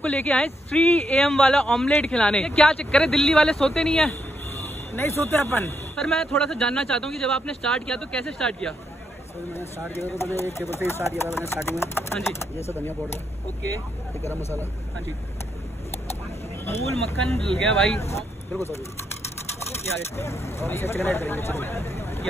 आपको लेके आए थ्री एम वाला ऑमलेट खिलाने। क्या चक्कर है? दिल्ली वाले सोते नहीं है। नहीं सोते अपन। सर मैं थोड़ा सा जानना चाहता हूँ कि जब आपने स्टार्ट किया तो कैसे स्टार्ट किया? सर मैंने स्टार्ट किया तो मैंने एक टेबल से स्टार्ट किया था मैंने स्टार्टिंग में। हाँ जी। ये सब धनिया पाउडर ओके ये गरम मसाला। हाँ जी। अमूल मक्खन गया भाई। बिल्कुल सर और चिकन ऐड करेंगे चिकन।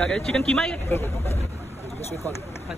ये चिकन कीमा है हाँ।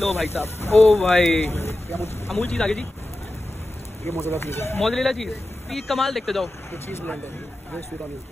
लो भाई साहब। ओ भाई। अमूल अमूल चीज़ आ गई जी। ये मोजोला चीज़ है। मोजरेला चीज़ ये कमाल देखते जाओ। ये चीज़ ब्लेंड है। ये स्वीट ऑनियन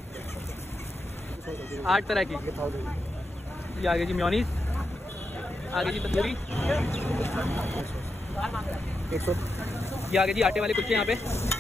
आठ तरह की। ये थाउज़ेंड ये आ गई जी म्योनीस आ गई जी तंदूरी। एक सौ। ये आ गए जी आटे वाले कुल्चे यहाँ पे।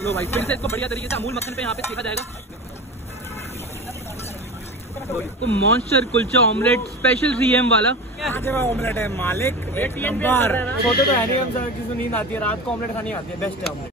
लो भाई फिर से इसको बढ़िया तरीके से अमूल मक्खन पे यहाँ पे सीखा जाएगा। तो monster kulcha omelette special CM वाला। ऑमलेट है मालिक सोते तो है नहीं नींद आती है रात को ऑमलेट खानी आती है बेस्ट है